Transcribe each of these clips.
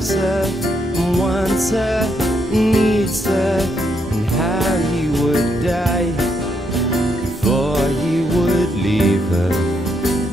wants her, needs her, and how he would die before he would leave her.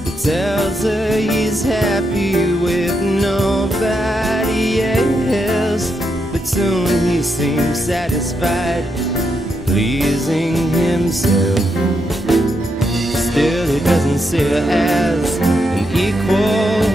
He tells her he's happy with nobody else, but soon he seems satisfied, pleasing himself. Still, he doesn't see her as an equal.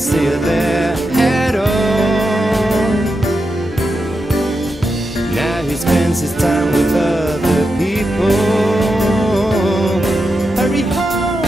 See her there at all. Now he spends his time with other people. Hurry home,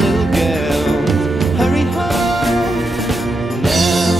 little girl. Hurry home now.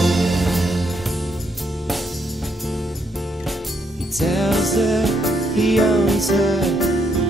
He tells her he owns her,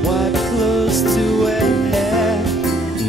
what clothes to wear,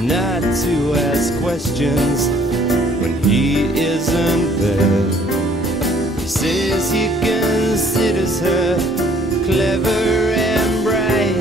not to ask questions he isn't there. He says he considers her clever and bright,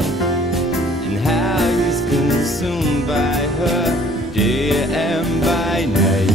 and how he's consumed by her day and by night.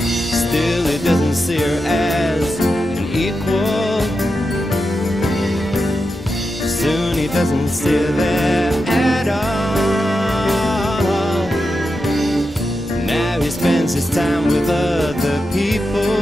Still, he doesn't see her as an equal. Soon he doesn't see her there spends his time with other people.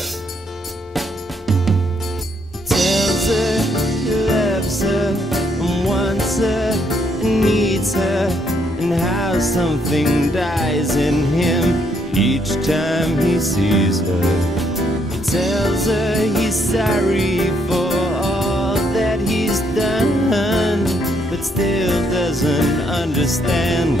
And how something dies in him. Each time he sees her he tells her he's sorry for all that he's done but still doesn't understand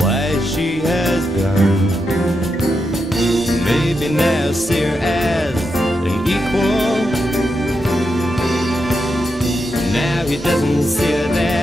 why she has gone. Maybe now see her as an equal. Now he doesn't see her there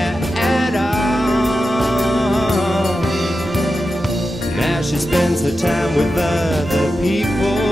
her time with other people.